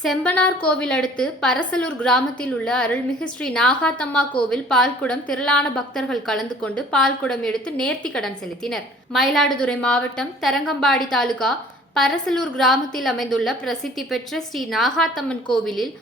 செம்பனார் கோவில் அடுத்து பரசலூர் கிராமத்தில் உள்ள அருள்மிகு ஸ்ரீ நாகாத்தம்மா கோவில் பால்குடம் திரளான பக்தர்கள் கலந்து கொண்டு பால்குடம் எடுத்து நேர்த்தி கடன் செலுத்தினர். மயிலாடுதுறை மாவட்டம் தரங்கம்பாடி தாலுகா பரசலூர் கிராமத்தில் அமைந்துள்ள பிரசித்தி பெற்ற ஸ்ரீ நாகாத்தம்மன் கோவிலில்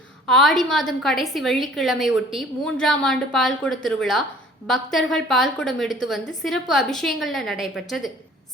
ஆடி மாதம் கடைசி வெள்ளிக்கிழமை ஒட்டி மூன்றாம் ஆண்டு பால்குட திருவிழா பக்தர்கள் பால்குடம் எடுத்து வந்து சிறப்பு அபிஷேகங்கள்ல நடைபெற்றது.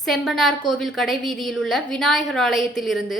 செம்பனார் கோவில் கடைவீதியில் உள்ள விநாயகர் ஆலயத்தில் இருந்து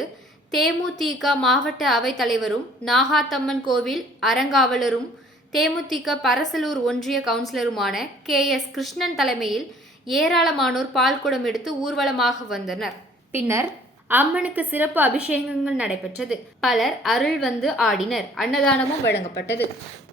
தேமுதிக மாவட்ட அவைத் தலைவரும் நாகாத்தம்மன் கோவில் அறங்காவலரும் தேமுதிக பரசலூர் ஒன்றிய கவுன்சிலருமான கே. எஸ். கிருஷ்ணன் தலைமையில் ஏராளமானோர் பால்குடம் எடுத்து ஊர்வலமாக வந்தனர். பின்னர் அம்மனுக்கு சிறப்பு அபிஷேகங்கள் நடைபெற்றது. பலர் அருள் வந்து ஆடினர். அன்னதானமும் வழங்கப்பட்டது.